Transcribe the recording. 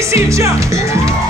We see ya.